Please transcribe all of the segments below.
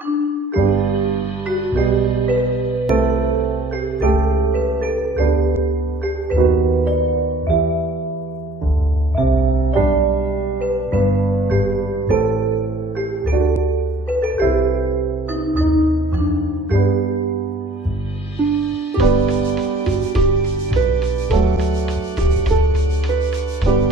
you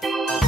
Bye.